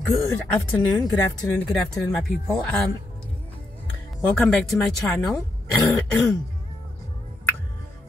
good afternoon good afternoon good afternoon my people. Um welcome back to my channel.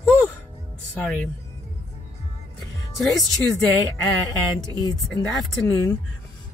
Whew, sorry. Today is tuesday uh, and it's in the afternoon.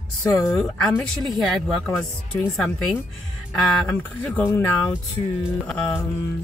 So i'm actually here at work. I was doing something. Uh, i'm quickly going now to um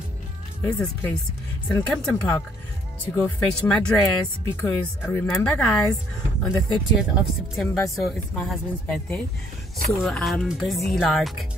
where's this place? It's in Kempton Park to go fetch my dress because remember guys on the 30th of September so it's my husband's birthday. So I'm busy like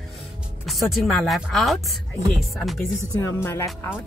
sorting my life out. Yes I'm busy sorting my life out.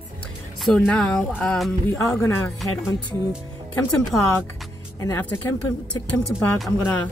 So now um, we are gonna head on to Kempton Park. And then after Kempton, Kempton Park I'm gonna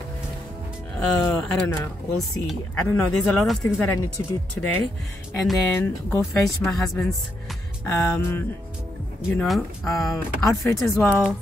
uh, I don't know. We'll see. I don't know. There's a lot of things that I need to do today. And then go fetch my husband's um, you know uh, outfit as well.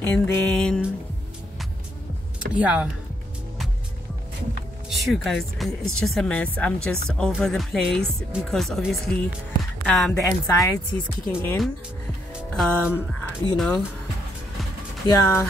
And then yeah. Shoot guys it's just a mess. I'm just over the place because obviously um, the anxiety is kicking in. Um, you know yeah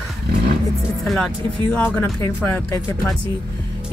it's it's a lot. If you are gonna plan for a birthday party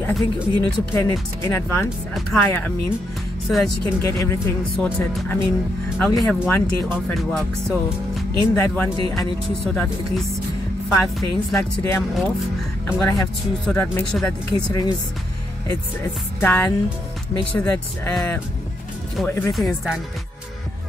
i think you need to plan it in advance uh, prior i mean so that you can get everything sorted. I mean i only have one day off at work so in that one day i need to sort out at least five things. Like today i'm off. I'm gonna have to sort out make sure that the catering is it's it's done. Make sure that uh everything is done.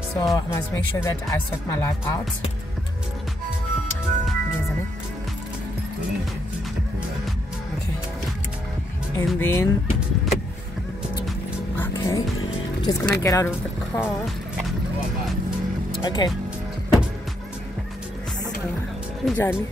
So i must make sure that i sort my life out. Okay. And then just gonna get out of the car. Okay. So, Johnny.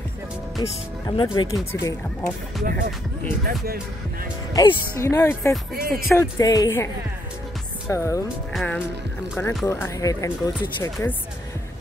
Ish, I'm not working today. I'm off. Ish, you know, it's a, it's a chill day. so, um, I'm gonna go ahead and go to Checkers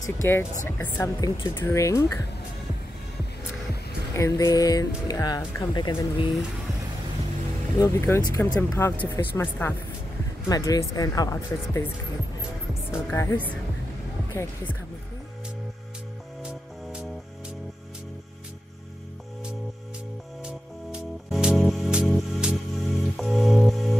to get something to drink. And then uh, come back and then we will be going to Kempton Park to fetch my stuff my dress and our outfits basically. So guys okay please come with me.